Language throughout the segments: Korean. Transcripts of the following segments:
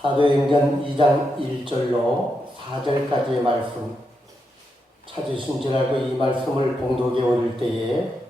사도행전 2장 1절로 4절까지의 말씀 찾으신 줄 알고 이 말씀을 봉독해 오릴 때에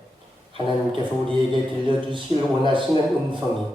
하나님께서 우리에게 들려주실 원하시는 음성이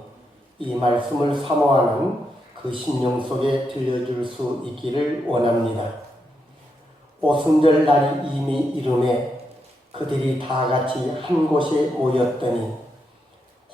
이 말씀을 사모하는 그 심령 속에 들려줄 수 있기를 원합니다. 오순절 날이 이미 이름에 그들이 다 같이 한 곳에 모였더니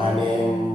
아멘.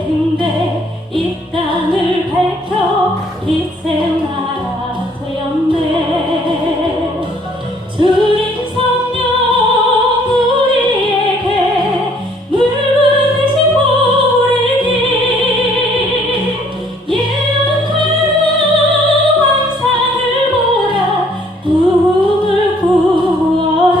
꿈을 꾸어라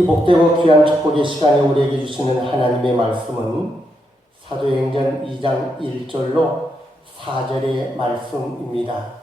복되고 귀한 축복의 시간에 우리에게 주시는 하나님의 말씀은 사도행전 2장 1절로 4절의 말씀입니다.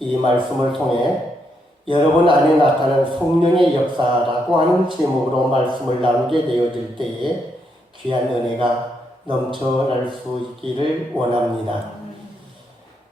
이 말씀을 통해 여러분 안에 나타난 성령의 역사라고 하는 제목으로 말씀을 나누게 되어질 때에 귀한 은혜가 넘쳐날 수 있기를 원합니다.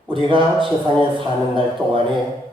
우리가 세상에 사는 날 동안에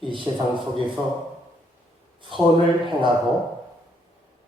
이 세상 속에서 선을 행하고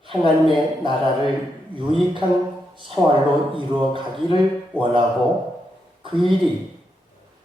하나님의 나라를 유익한 생활로 이루어 가기를 원하고 그 일이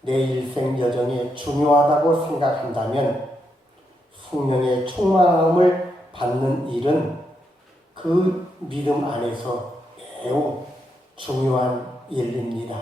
내 일생 여정에 중요하다고 생각한다면 성령의 충만함을 받는 일은 그 믿음 안에서 매우 중요한 일입니다.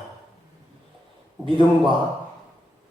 믿음과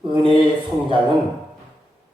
은혜의 성장은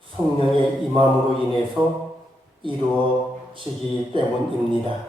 성령의 임함으로 인해서 이루어 지기 때문입니다.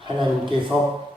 하나님께서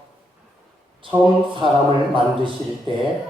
처음 사람을 만드실 때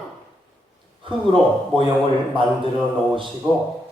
흙으로 모형을 만들어 놓으시고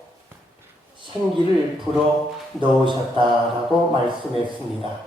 생기를 불어 넣으셨다라고 말씀했습니다.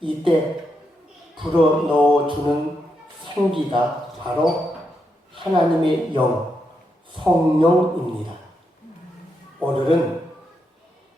이때 불어 넣어주는 생기가 바로 하나님의 영, 성령입니다. 오늘은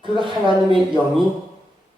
그 하나님의 영이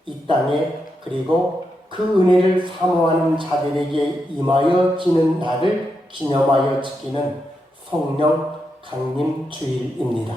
이 땅에 그리고 그 은혜를 사모하는 자들에게 임하여 지는 날을 기념하여 지키는 성령 강림 주일입니다.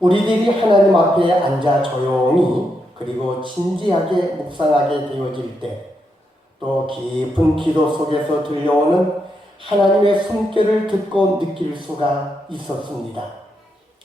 우리들이 하나님 앞에 앉아 조용히 그리고 진지하게 묵상하게 되어질 때 또 깊은 기도 속에서 들려오는 하나님의 숨결을 듣고 느낄 수가 있었습니다.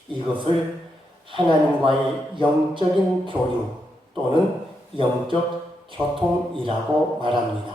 이것을 하나님과의 영적인 교류 또는 영적 교통이라고 말합니다.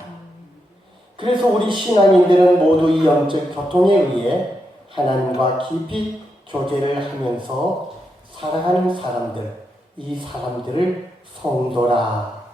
그래서 우리 신앙인들은 모두 이 영적 교통에 의해 하나님과 깊이 교제를 하면서 살아가는 사람들, 이 사람들을 성도라,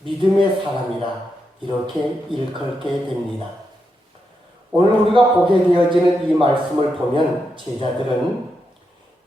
믿음의 사람이라 이렇게 일컬게 됩니다. 오늘 우리가 보게 되어지는 이 말씀을 보면 제자들은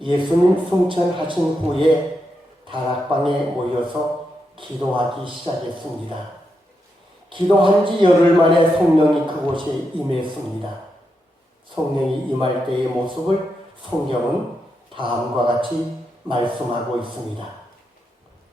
예수님 승천하신 후에 다락방에 모여서 기도하기 시작했습니다. 기도한 지 열흘 만에 성령이 그곳에 임했습니다. 성령이 임할 때의 모습을 성경은 다음과 같이 말씀하고 있습니다.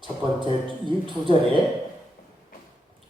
첫 번째 이 두 절에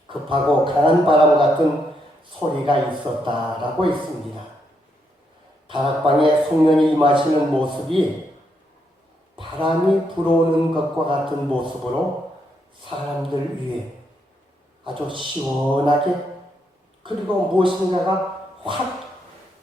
급하고 강한 바람 같은 소리가 있었다라고 있습니다. 다락방에 성령이 임하시는 모습이 바람이 불어오는 것과 같은 모습으로 사람들 위해 아주 시원하게 그리고 무엇인가가 확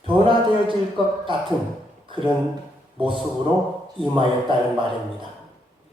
변화되어질 것 같은 그런 모습으로 임하였다는 말입니다.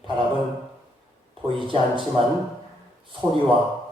바람은 보이지 않지만 소리와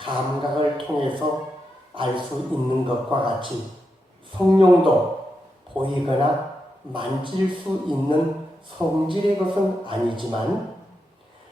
감각을 통해서 알 수 있는 것과 같이 성령도 보이거나 만질 수 있는 성질의 것은 아니지만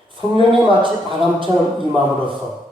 성령이 마치 바람처럼 임함으로써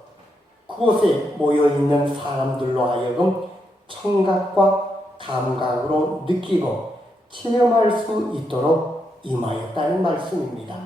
그곳에 모여 있는 사람들로 하여금 청각과 감각으로 느끼고 체험할 수 있도록 임하였다는 말씀입니다.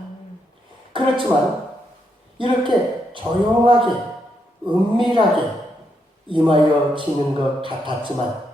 그렇지만 이렇게 조용하게 은밀하게 임하여지는 것 같았지만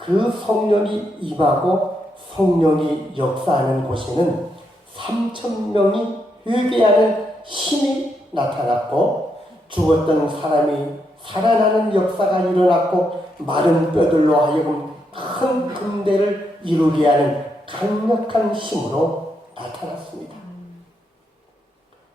그 성령이 임하고 성령이 역사하는 곳에는 3천 명이 회개하는 신이 나타났고 죽었던 사람이 살아나는 역사가 일어났고 마른 뼈들로 하여금 큰 금대를 이루게 하는 강력한 힘으로 나타났습니다.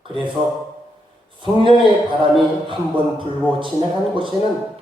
그래서 성령의 바람이 한 번 불고 지나간 곳에는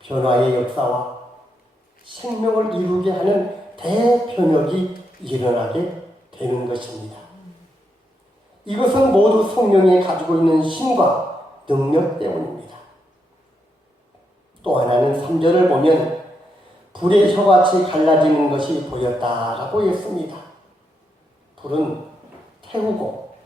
변화의 역사와 생명을 이루게 하는 대변혁이 일어나게 되는 것입니다. 이것은 모두 성령이 가지고 있는 힘과 능력 때문입니다. 또 하나는 3절을 보면 불의 혀같이 갈라지는 것이 보였다라고 했습니다. 불은 태우고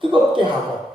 뜨겁게 하고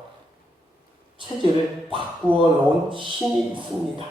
체질을 바꾸어 놓은 힘이 있습니다.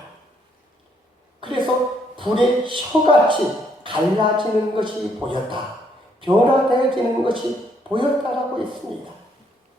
그래서 불의 혀같이 갈라지는 것이 보였다. 변화되어지는 것이 보였다라고 했습니다.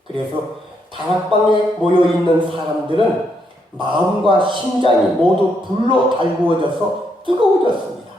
그래서 다락방에 모여 있는 사람들은 마음과 심장이 모두 불로 달구어져서 뜨거워졌습니다.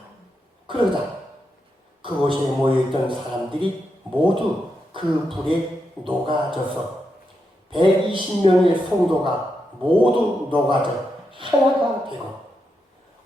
그러자 그곳에 모여있던 사람들이 모두 그 불에 녹아져서 120명의 성도가 모두 녹아져 하나가 되고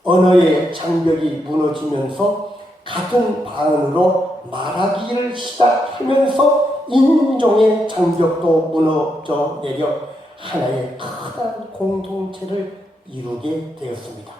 언어의 장벽이 무너지면서 같은 방언으로 말하기를 시작하면서 인종의 장벽도 무너져 내려 하나의 커다란 공동체를 이루게 되었습니다.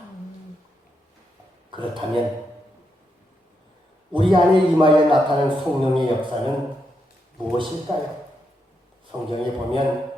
그렇다면 우리 안에 임하여 나타난 성령의 역사는 무엇일까요? 성경에 보면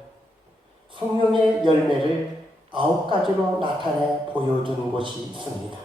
성령의 열매를 아홉 가지로 나타내 보여준 곳이 있습니다.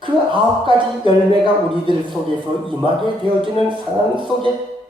그 아홉 가지 열매가 우리들 속에서 임하게 되어지는 상황 속에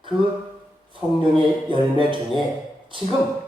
그 성령의 열매 중에 지금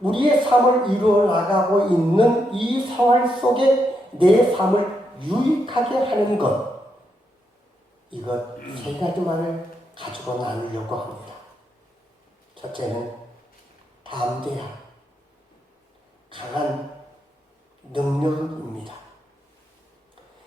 우리의 삶을 이루어 나가고 있는 이 생활 속에 내 삶을 유익하게 하는 것 이것 세 가지만을 가지고 나누려고 합니다. 첫째는 담대함, 강한 능력입니다.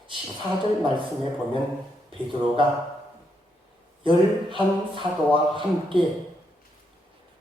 14절 말씀에 보면 베드로가 열한 사도와 함께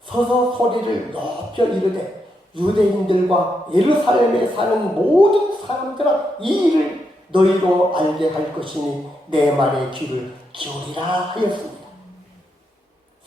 서서 소리를 높여 이르되 유대인들과 예루살렘에 사는 모든 사람들아 이 일을 너희로 알게 할 것이니 내 말에 귀를 기울이라 하였습니다.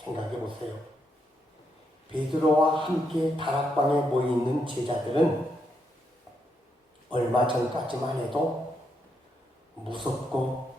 생각해 보세요. 베드로와 함께 다락방에 모여 있는 제자들은 얼마 전까지만 해도 무섭고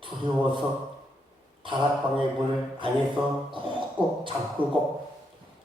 두려워서 다락방의 문을 안에서 꾹꾹 잠그고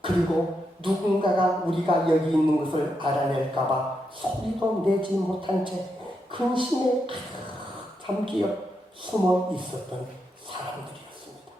그리고 누군가가 우리가 여기 있는 것을 알아낼까봐 소리도 내지 못한 채 근심에 가득 잠기어 숨어 있었던 사람들이었습니다.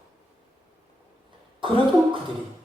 그러던 그들이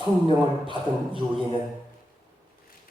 성령을 받은 이후에는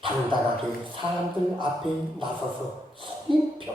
당당하게 사람들 앞에 나서서 소리표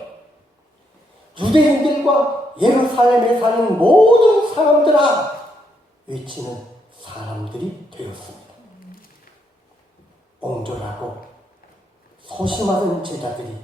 유대인들과 예루살렘에 사는 모든 사람들아 외치는 사람들이 되었습니다. 옹졸하고 소심하던 제자들이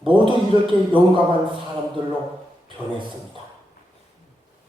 모두 이렇게 용감한 사람들로 변했습니다.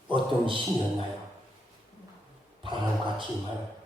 어떤 신이었나요? 바람같이 임할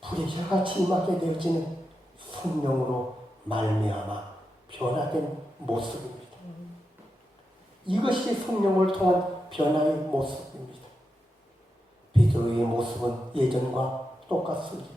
불의 혀같이 임하게 되어지는 성령으로 말미암아 변화된 모습입니다. 이것이 성령을 통한 변화의 모습입니다. 베드로의 모습은 예전과 똑같습니다.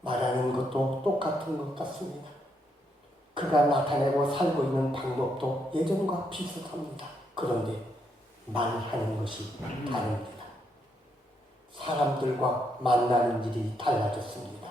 말하는 것도 똑같은 것 같습니다. 그가 나타내고 살고 있는 방법도 예전과 비슷합니다. 그런데 말하는 것이 다릅니다. 사람들과 만나는 일이 달라졌습니다.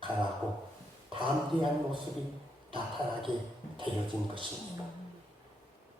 강하고 담대한 모습이 나타나게 되어진 것입니다.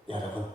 여러분,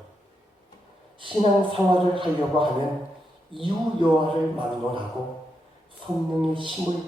신앙 생활을 하려고 하면 이후 여하를 막론하고 성령의 힘을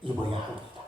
입어야 합니다.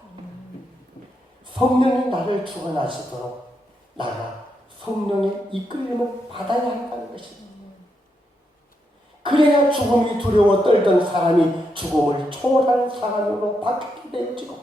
성령이 나를 주관하시도록 나가 성령의 이끌림을 받아야 한다는 것입니다. 그래야 죽음이 두려워 떨던 사람이 죽음을 초월하는 사람으로 바뀌게 되어지고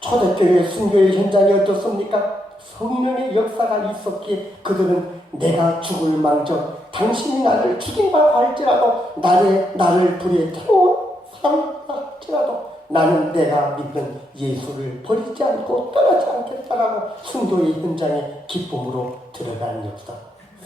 초대교회 순교의 현장이 어떻습니까? 성령의 역사가 있었기에 그들은 내가 죽을 망정 당신이 나를 죽인다 할지라도 나를 나를 불에 태워 살다 할지라도 나는 내가 믿는 예수를 버리지 않고 떠나지 않겠다라고 순교의 현장에 기쁨으로 들어가는 역사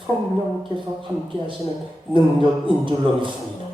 성령께서 함께 하시는 능력인 줄로 믿습니다.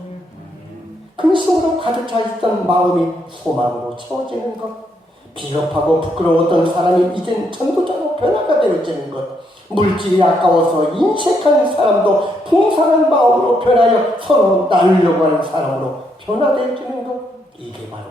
근심으로 가득 차 있던 마음이 소망으로 채워지는 것 비겁하고 부끄러웠던 사람이 이젠 전도자로 변화가 되어지는 것 물질이 아까워서 인색한 사람도 풍성한 마음으로 변하여 서로 나누려고 하는 사람으로 변화되어지는 것 이게 바로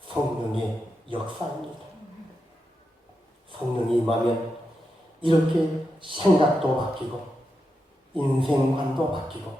성령의 역사입니다. 성령이 임하면 이렇게 생각도 바뀌고 인생관도 바뀌고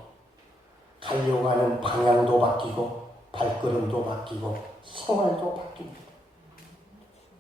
가려고 하는 방향도 바뀌고 발걸음도 바뀌고 생활도 바뀝니다.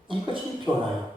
이것이 변화요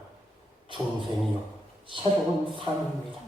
중생이요 새로운 삶입니다.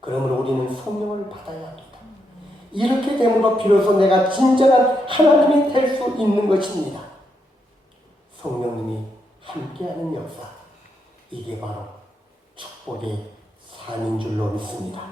그러므로 우리는 성령을 받아야 합니다. 이렇게 됨으로 비로소 내가 진정한 하나님이 될 수 있는 것입니다. 성령님이 함께하는 역사, 이게 바로 축복의 산인 줄로 믿습니다.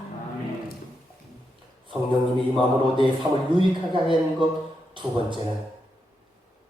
성령님이 이 마음으로 내 삶을 유익하게 하는 것 두 번째는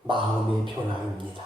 마음의 변화입니다.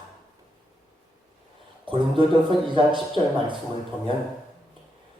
고린도전서 2장 10절 말씀을 보면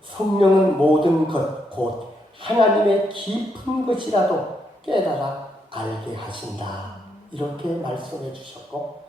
성령은 모든 것, 곧 하나님의 깊은 것이라도 깨달아 알게 하신다. 이렇게 말씀해 주셨고,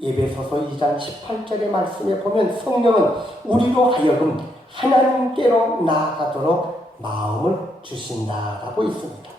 예배서서 2장 18절의 말씀에 보면 성령은 우리로 하여금 하나님께로 나아가도록 마음을 주신다라고 있습니다.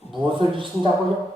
무엇을 주신다고요?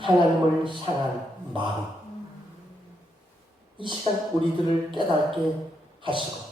하나님을 향한 마음. 이 시간 우리들을 깨닫게 하시고,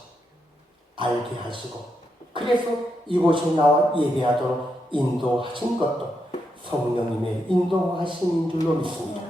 알게 하시고, 그래서 이곳에 나와 예배하도록 인도하신 것도 성령님의 인도하심인 줄로 믿습니다.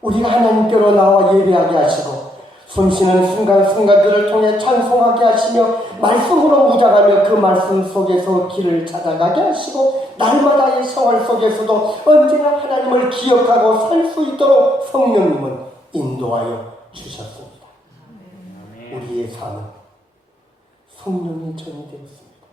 우리가 하나님께로 나와 예배하게 하시고, 숨쉬는 순간순간들을 통해 찬송하게 하시며 말씀으로 무장하며 그 말씀 속에서 길을 찾아가게 하시고 날마다의 생활 속에서도 언제나 하나님을 기억하고 살 수 있도록 성령님은 인도하여 주셨습니다. 우리의 삶은 성령의 전이 되었습니다.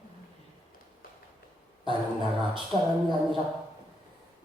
나는 나가 주장함이 아니라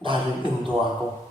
나를 인도하고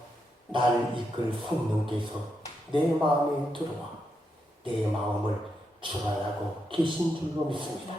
나를 이끌 성령께서 내 마음에 들어와 내 마음을 주관하고 계신 줄로 믿습니다.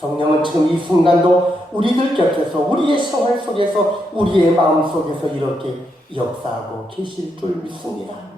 성령은 지금 이 순간도 우리들 곁에서 우리의 생활 속에서 우리의 마음 속에서 이렇게 역사하고 계실 줄 믿습니다.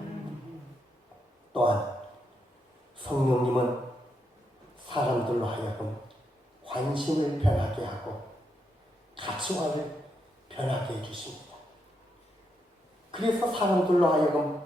또한 성령님은 사람들로 하여금 관심을 변하게 하고 가치관을 변하게 해주십니다. 그래서 사람들로 하여금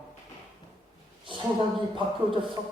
생각이 바뀌어졌어.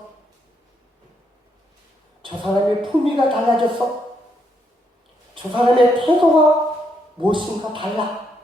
저 사람의 품위가 달라졌어. 저 사람의 태도가 무엇인가 달라.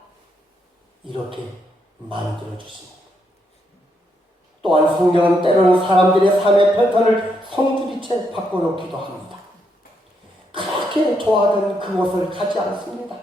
이렇게 만들어 주십니다. 또한 성령은 때로는 사람들의 삶의 패턴을 성주리채 바꿔놓기도 합니다. 그렇게 좋아하던 그곳을 가지 않습니다.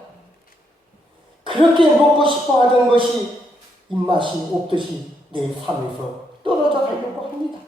그렇게 먹고 싶어 하던 것이 입맛이 없듯이 내 삶에서 떨어져 가려고 합니다.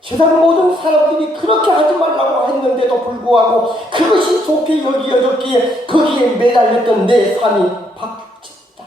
세상 모든 사람들이 그렇게 하지 말라고 했는데도 불구하고 그것이 좋게 여기어졌기에 거기에 매달렸던 내 삶이 바뀌었다.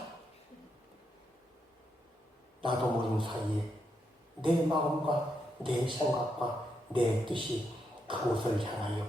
나도 모르는 사이에 내 마음과 내 생각과 내 뜻이 그곳을 향하여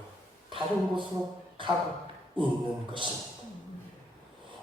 다른 곳으로 가고 있는 것입니다.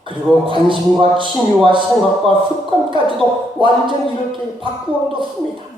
그리고 관심과 취미와 생각과 습관까지도 완전히 이렇게 바꾸어 놓습니다.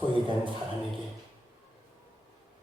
소외된 사람에게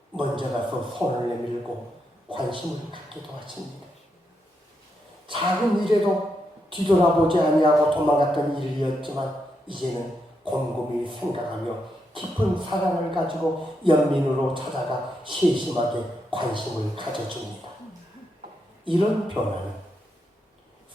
먼저 가서 손을 내밀고 관심을 갖기도 하십니다. 작은 일에도 뒤돌아보지 아니하고 도망갔던 일이었지만 이제는 곰곰이 생각하며 깊은 사랑을 가지고 연민으로 찾아가 세심하게 관심을 가져줍니다. 이런 변화는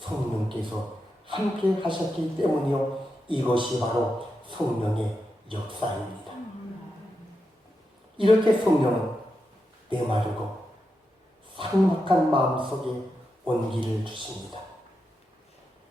성령께서 함께 하셨기 때문이요. 이것이 바로 성령의 역사입니다. 이렇게 성령은 메마르고 삭막한 마음속에 온기를 주십니다.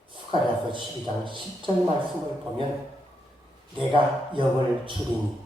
수가랴서 12장 10절 말씀을 보면 내가 영을 주리니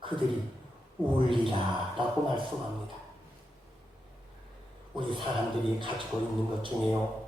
그들이 울리라 라고 말씀합니다. 우리 사람들이 가지고 있는 것 중에요.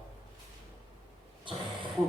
참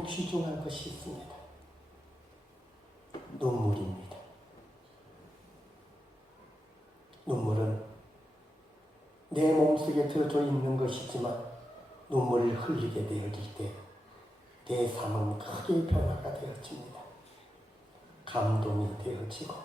귀중한 것이 있습니다. 눈물입니다. 눈물은 내 몸속에 들어져 있는 것이지만 눈물을 흘리게 되어질 때 내 삶은 크게 변화가 되어집니다. 감동이 되어지고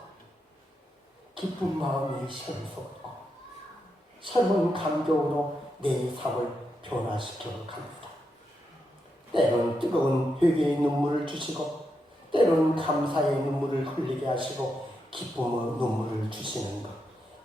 기쁜 마음이 샘솟고 새로운 감정으로 내 삶을 변화시켜 갑니다. 때로는 뜨거운 회개의 눈물을 주시고 때로는 감사의 눈물을 흘리게 하시고 기쁨의 눈물을 주시는 것.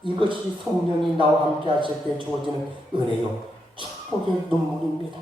이것이 성령이 나와 함께 하실 때 주어지는 은혜요 축복의 눈물입니다.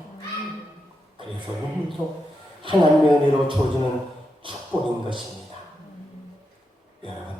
그래서 눈물도 하나님의 은혜로 주어지는 축복인 것입니다. 여러분,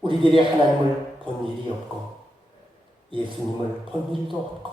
우리들이 하나님을 본 일이 없고 예수님을 본 일도 없고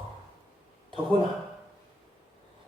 더구나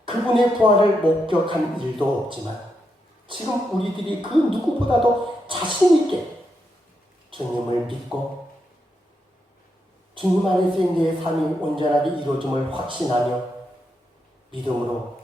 그분의 부활을 목격한 일도 없지만 지금 우리들이 그 누구보다도 자신 있게 주님을 믿고 주님 안에서의 내 삶이 온전하게 이루어짐을 확신하며 믿음으로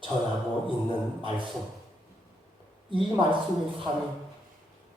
전하고 있는 말씀. 이 말씀의 삶이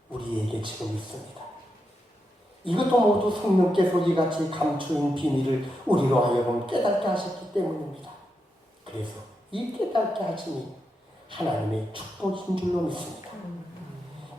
우리에게 지금 있습니다. 이것도 모두 성령께서 이같이 감추인 비밀을 우리로 하여금 깨닫게 하셨기 때문입니다. 그래서 이 깨닫게 하심이 하나님의 축복인 줄로 믿습니다.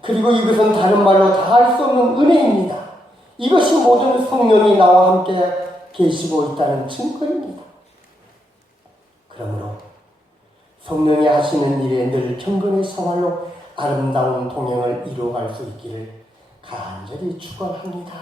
그리고 이것은 다른 말로 다 할 수 없는 은혜입니다. 이것이 모든 성령이 나와 함께 계시고 있다는 증거입니다. 그러므로 성령이 하시는 일에 늘 경건의 생활로 아름다운 동행을 이루어갈 수 있기를 간절히 축원합니다.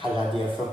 갈라디아서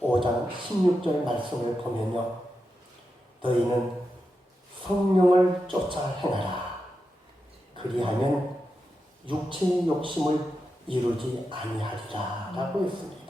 5장 16절 말씀을 보면요. 너희는 성령을 쫓아 행하라. 그리하면 육체의 욕심을 이루지 아니하리라. 라고 했습니다.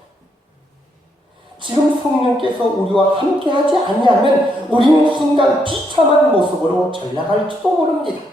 지금 성령께서 우리와 함께 하지 아니하면 우리는 순간 비참한 모습으로 전락할지도 모릅니다.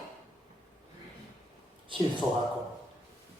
실수하고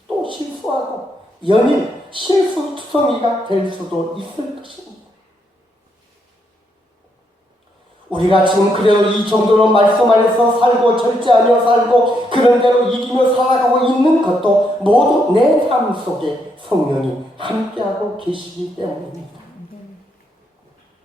또 실수하고 연일 실수투성이가 될 수도 있을 것입니다. 우리가 지금 그래도 이 정도로 말씀 안에서 살고 절제하며 살고 그런 대로 이기며 살아가고 있는 것도 모두 내 삶 속에 성령이 함께하고 계시기 때문입니다.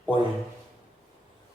오늘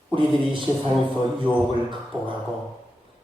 우리들이 세상에서 유혹을 극복하고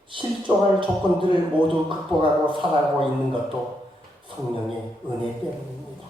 실종할 조건들을 모두 극복하고 살아가고 있는 것도 성령의 은혜 때문입니다.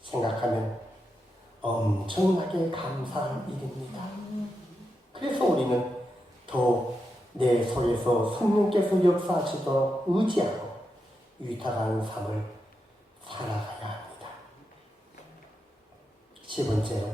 생각하면 엄청나게 감사한 일입니다. 그래서 우리는 더욱 내 속에서 성령께서 역사하시도록 의지하고 위탁하는 삶을 살아가야 합니다. 세 번째로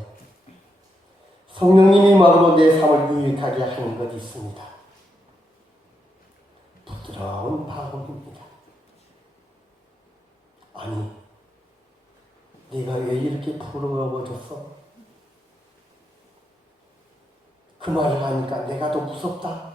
성령님이 마음으로 내 삶을 유익하게 하는 것이 있습니다. 부드러운 마음입니다. 아니, 네가 왜 이렇게 부러워졌어? 그 말을 하니까 내가 더 무섭다.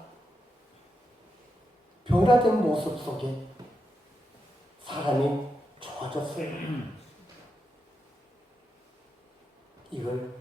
변화된 모습 속에 사람이 좋아졌어요. 이걸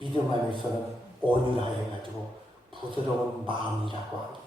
믿음 안에서는 온유하여 가지고 부드러운 마음이라고 합니다.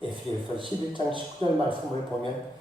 에스겔서 11장 19절 말씀을 보면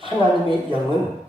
하나님의 영은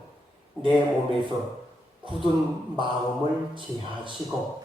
내 몸에서 굳은 마음을 제하시고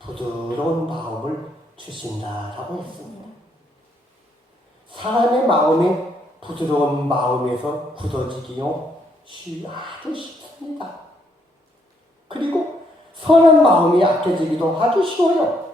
부드러운 마음을 주신다라고 했습니다. 사람의 마음이 부드러운 마음에서 굳어지기요 쉬 아주 쉽습니다. 그리고 선한 마음이 약해지기도 아주 쉬워요.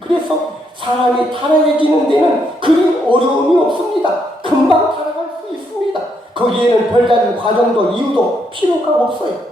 그래서 사람이 타락해지는 데는 그리 어려움이 없습니다. 금방 타락할 수 있습니다. 거기에는 별다른 과정도 이유도 필요가 없어요.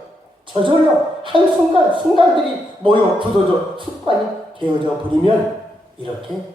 저절로 한순간 순간들이 모여 굳어져 습관이 되어져 버리면 이렇게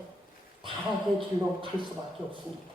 타락의 길로 갈 수밖에 없습니다.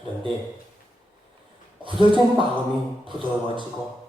그런데 굳어진 마음이 부드러워지고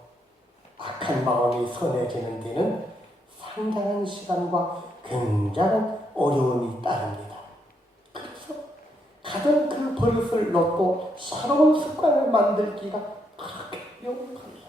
악한 마음이 선해지는 데는 상당한 시간과 굉장한 어려움이 따릅니다. 그래서 가장 그 버릇을 놓고 새로운 습관을 만들기가 그렇게 어렵습니다.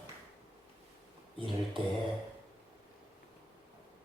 이럴 때,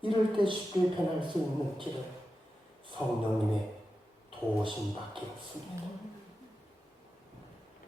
이럴 때 쉽게 변할 수 있는 길은 성령님의 도우심밖에 없습니다.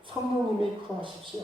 성령님이 구하십시오.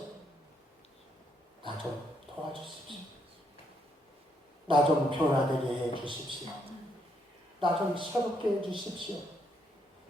나 좀 도와주십시오. 나 좀 변화되게 해 주십시오. 나 좀 새롭게 해 주십시오.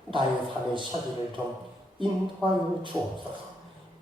나의 삶의 샤기를 좀 인도하여 주옵소서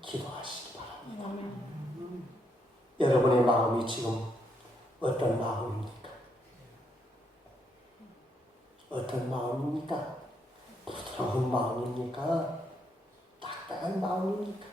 기도하시기 바랍니다. 여러분의 마음이 지금 어떤 마음입니까? 어떤 마음입니까? 부드러운 마음입니까? 딱딱한 마음입니까?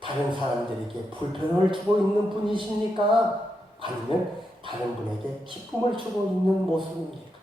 다른 사람들에게 불편을 주고 있는 분이십니까? 아니면 다른 분에게 기쁨을 주고 있는 모습입니까?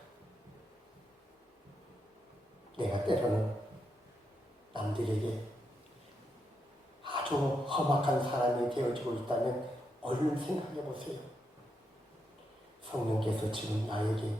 내가 때로는 남들에게 아주 험악한 사람이 되어지고 있다면 얼른 생각해 보세요. 성령께서 지금 나에게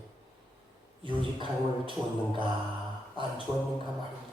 유익한 걸 주었는가 안 주었는가 말입니다.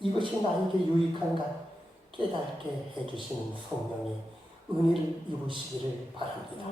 이것이 나에게 유익한가 깨닫게 해주시는 성령의 은혜를 입으시기를 바랍니다.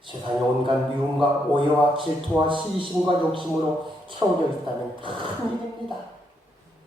세상에 온갖 미움과 오해와 질투와 시기심과 욕심으로 채워져 있다면 큰 일입니다.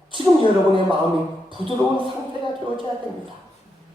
지금 여러분의 마음이 부드러운 상태가 되어져야 됩니다.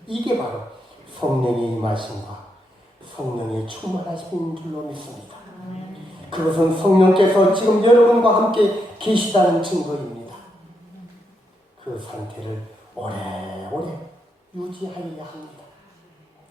이게 바로 성령의 임하심과 성령의 충만하심인 줄로 믿습니다. 그것은 성령께서 지금 여러분과 함께 계시다는 증거입니다. 그 상태를 오래오래 유지하여야 합니다.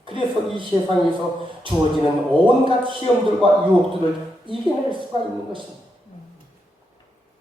그래서 이 세상에서 주어지는 온갖 시험들과 유혹들을 이겨낼 수가 있는 것입니다.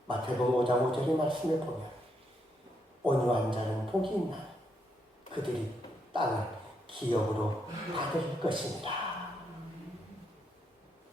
마태복음 5장 5절의 말씀에 보면 온유한 자는 복이 있나 그들이 땅을 기업으로 받을 것입니다.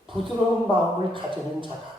부드러운 마음을 가지는 자가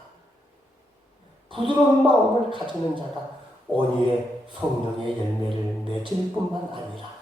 부드러운 마음을 가지는 자가 온유의 성령의 열매를 맺을 뿐만 아니라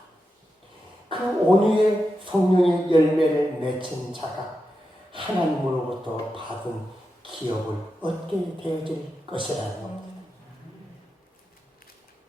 그 온유의 성령의 열매를 맺은 자가 하나님으로부터 받은 기업을 얻게 되어질 것이라는 겁니다.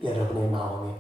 여러분의 마음에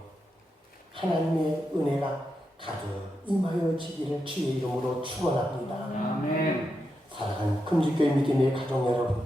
하나님의 은혜가 가득 임하여지기를 주의 이름으로 축원합니다. 아멘. 사랑하는 금주교회 믿음의 가족 여러분,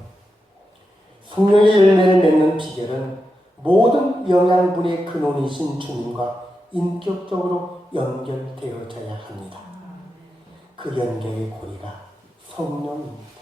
성령의 열매를 맺는 비결은 모든 영양분의 근원이신 주님과 인격적으로 연결되어져야 합니다. 그 연결의 고리가 성령입니다.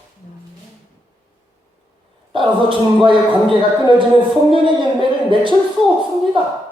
따라서 주님과의 관계가 끊어지면 성령의 열매를 맺을 수 없습니다.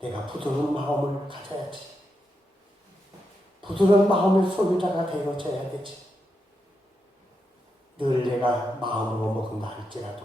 내가 부드러운 마음을 가져야지. 부드러운 마음의 소유자가 되어져야 되지. 늘 내가 마음으로 먹은다 할지라도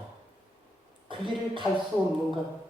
그 길을 갈 수 없는 건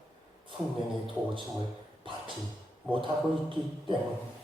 성령의 도우심을 받지 못하고 있기 때문입니다.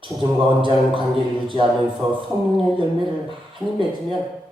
주님과 언제는 관계를 유지하면서 성령의 열매를 많이 맺으면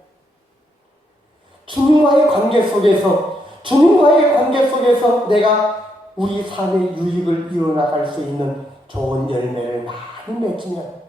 주님과의 관계 속에서 주님과의 관계 속에서 내가 우리 삶의 유익을 이뤄나갈 수 있는 좋은 열매를 많이 맺으면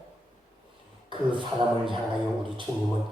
그 사람을 향하여 우리 주님은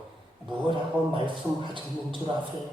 무엇라고 말씀하셨는 줄 아세요?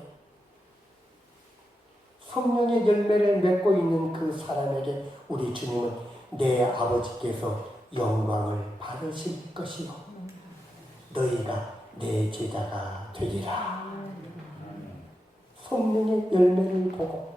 성령의 열매를 맺고 있는 그 사람에게 우리 주님은 내 아버지께서 영광을 받으실 것이요 너희가 내 제자가 되리라 성령의 열매를 보고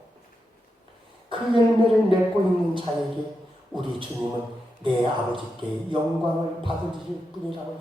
그 열매를 맺고 있는 자에게 우리 주님은 내 아버지께 영광을 받으실 분이라고.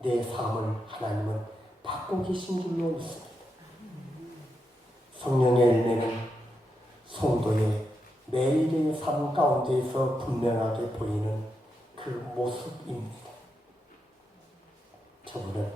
내 삶을 하나님은 받고 계신 줄로 믿습니다. 성령의 열매는 성도의 매일의 삶 가운데에서 분명하게 보이는 그 모습입니다. 저분은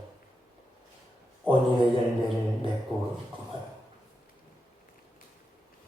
온유의 열매를 맺고 있구만.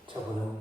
저분은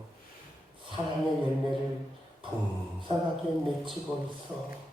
사랑의 열매를 풍성하게 맺히고 있어.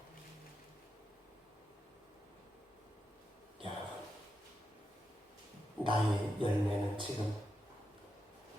나의 열매는 지금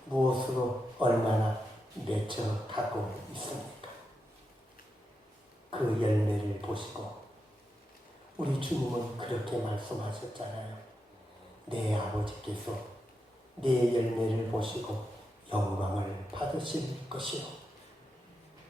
무엇으로 맺혀 가고 있습니까? 그 열매를 보시고 우리 주님은 그렇게 말씀하셨잖아요. 내 아버지께서 내 열매를 보시고 영광을 받으실 것이요.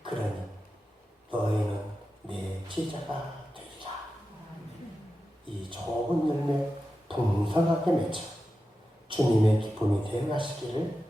그러니 너희는 내 제자가 되리라. 이 좋은 열매 풍성하게 맺어 주님의 기쁨이 되어가시기를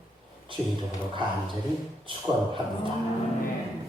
주의 이름으로 간절히 축원합니다. 아멘.